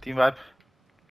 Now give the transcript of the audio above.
Team Vibe.